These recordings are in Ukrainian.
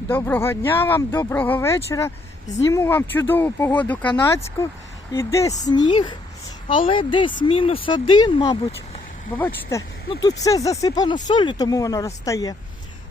Доброго дня вам, доброго вечора. Зніму вам чудову погоду канадську. Іде сніг, але десь мінус один, мабуть. Бо бачите, ну тут все засипано солью, тому воно розтає.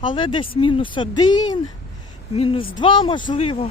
Але десь мінус один, мінус два, можливо.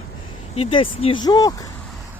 Іде сніжок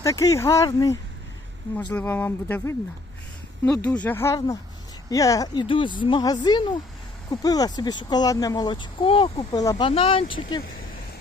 такий гарний. Можливо, вам буде видно. Ну, дуже гарно. Я йду з магазину, купила собі шоколадне молочко, купила бананчиків,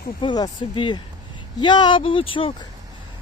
купила собі яблучок,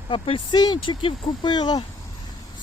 апельсинчиків купила,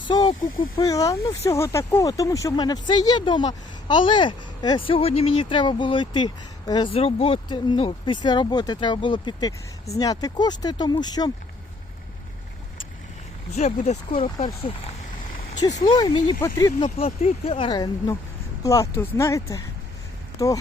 соку купила, ну всього такого, тому що в мене все є вдома. Але е, сьогодні мені треба було йти е, з роботи, ну, після роботи треба було піти зняти кошти, тому що вже буде скоро перше число і мені потрібно платити орендну плату, знаєте, то,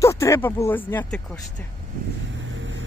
то треба було зняти кошти.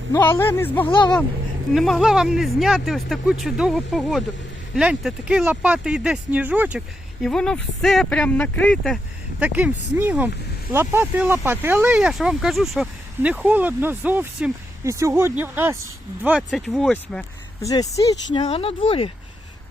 Ну, але не змогла вам, не могла вам не зняти ось таку чудову погоду. Гляньте, такий лопатий йде сніжочок, і воно все прям накрите таким снігом. Лопати лопати. Але я ж вам кажу, що не холодно зовсім. І сьогодні в нас 28 вже січня, а на дворі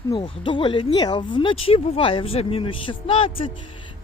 ну, доволі, ні, вночі буває вже мінус 16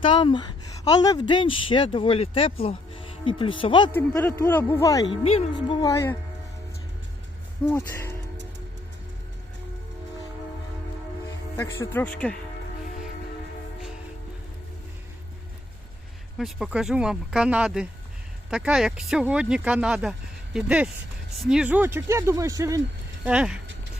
там, але в день ще доволі тепло. І плюсова температура буває, і мінус буває. От. Так що трошки ось покажу вам Канади. Така, як сьогодні Канада. І десь сніжочок. Я думаю, що він е,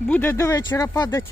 буде до вечора падати.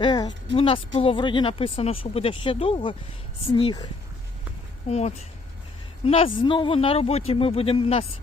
Е, у нас було вроді написано, що буде ще довго сніг. От. У нас знову на роботі ми будемо, у нас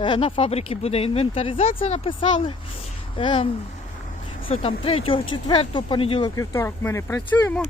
е, на фабриці буде інвентаризація, написали. Е, що там 3, 4, понеділок, вівторок ми не працюємо.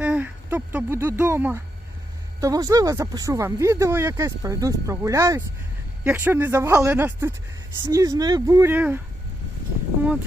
Е, тобто буду вдома. То можливо запишу вам відео якесь, пройдусь, прогуляюсь. Якщо не завали нас тут сніжною бурею. От.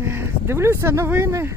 Е, Дивлюся новини.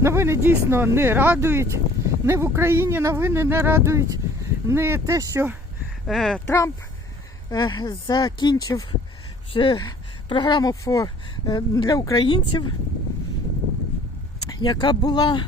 Новини дійсно не радують. Не в Україні новини не радують. Не те, що е, Трамп е, закінчив вже програму for, е, для українців, яка була.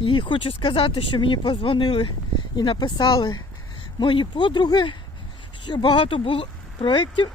І хочу сказати, що мені позвонили і написали мої подруги, що багато було проєктів,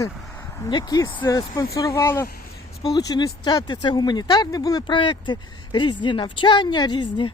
які с- спонсорувало Сполучені Штати. Це гуманітарні були проєкти, різні навчання, різні.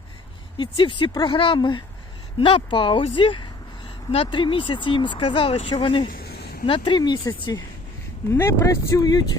І ці всі програми на паузі. На три місяці їм сказали, що вони на три місяці не працюють.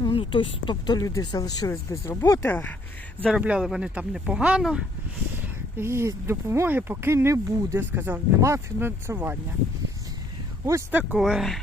Ну, тобто люди залишились без роботи, а заробляли вони там непогано. І допомоги поки не буде, сказали, немає фінансування. Ось таке.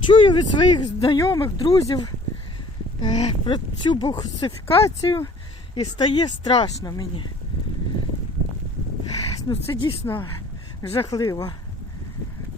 Чую від своїх знайомих, друзів е, про цю боксифікацію і стає страшно мені. Ну це дійсно жахливо,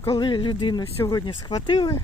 коли людину сьогодні схватили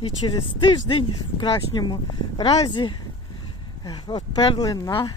і через тиждень в кращому разі е, отперли на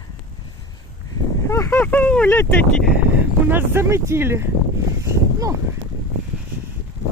Глянь такі у нас заметілі. Ну,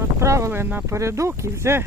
відправили на передок і вже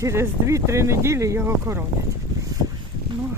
через 2-3 неділі його коронять. Ну,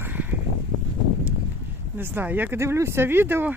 не знаю, як дивлюся відео,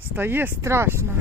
стає страшно.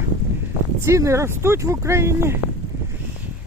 Ціни ростуть в Україні.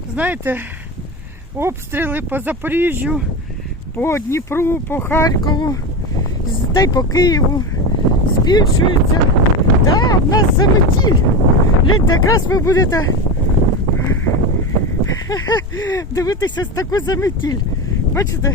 Знаєте, обстріли по Запоріжжю, по Дніпру, по Харкову, та й по Києву збільшуються. Так, в нас заметіль. Гляньте, якраз ви будете дивитися з таку заметіль. Бачите?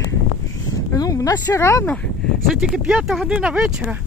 Ну, в нас ще рано, ще тільки п'ята година вечора.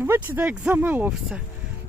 Ну, бачите, як замило все.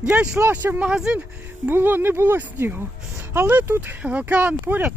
Я йшла ще в магазин, було, не було снігу. Але тут океан поряд,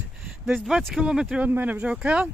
десь 20 кілометрів від мене вже океан.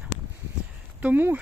Тому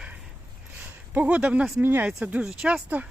погода в нас міняється дуже часто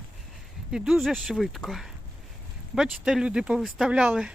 і дуже швидко. Бачите, люди повиставляли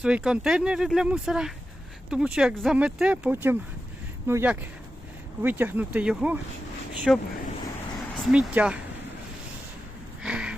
свої контейнери для мусора, тому що як замете, потім ну як витягнути його, щоб сміття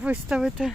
виставити.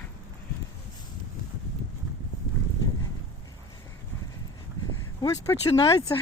Ось починається.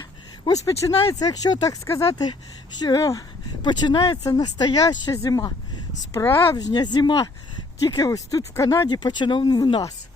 Ось починається, якщо так сказати, що починається настояща зима. Справжня зима. Тільки ось тут в Канаді починав ну, в нас.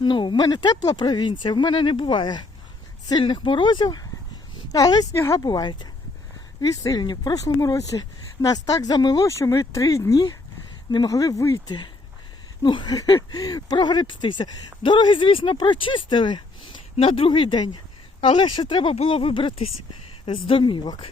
Ну, в мене тепла провінція, в мене не буває сильних морозів, але сніга бувають. І сильні. В прошлому році нас так замило, що ми три дні не могли вийти. Ну, прогребстися. Дороги, звісно, прочистили на другий день, але ще треба було вибратись з домівок.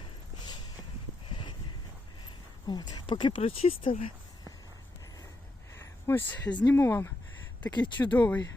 От, поки прочистили. Ось зніму вам такий чудовий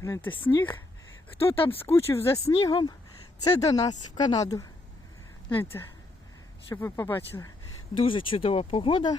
гляньте, сніг. Хто там скучив за снігом, це до нас в Канаду. Гляньте, щоб ви побачили. Дуже чудова погода.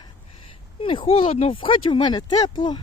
Не холодно, в хаті в мене тепло.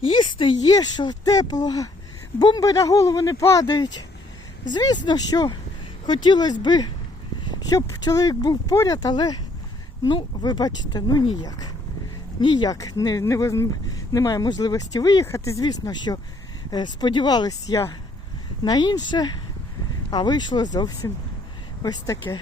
Їсти є, що тепло. Бомби на голову не падають. Звісно, що хотілося б, щоб чоловік був поряд, але ну, ви бачите, ну ніяк. Ніяк не, не, немає можливості виїхати. Звісно, що е, сподівалась я на інше, а вийшло зовсім ось таке.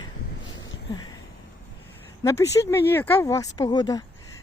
Напишіть мені, яка у вас погода.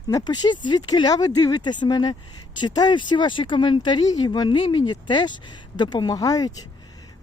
Напишіть, звідки ви дивитесь мене. Читаю всі ваші коментарі, і вони мені теж допомагають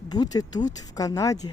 бути тут, в Канаді,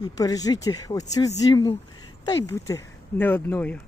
і пережити оцю зиму, та й бути не одною.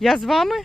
Я з вами.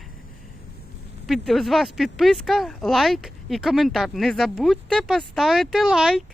Під, з вас підписка, лайк і коментар. Не забудьте поставити лайк.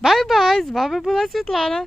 Бай-бай! З вами була Світлана.